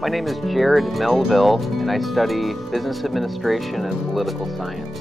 My name is Jared Melville, and I study business administration and political science.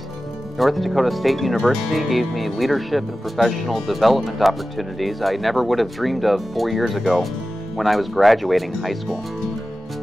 North Dakota State University gave me leadership and professional development opportunities I never would have dreamed of four years ago when I was graduating high school.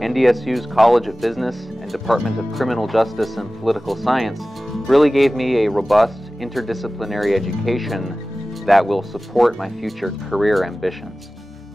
NDSU's College of Business and Department of Criminal Justice and Political Science really gave me a robust interdisciplinary education that will support my future career ambitions.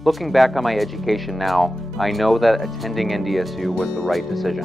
Looking back on my education now, I know that attending NDSU was the right decision.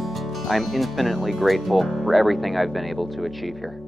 I'm infinitely grateful for everything I've been able to achieve here.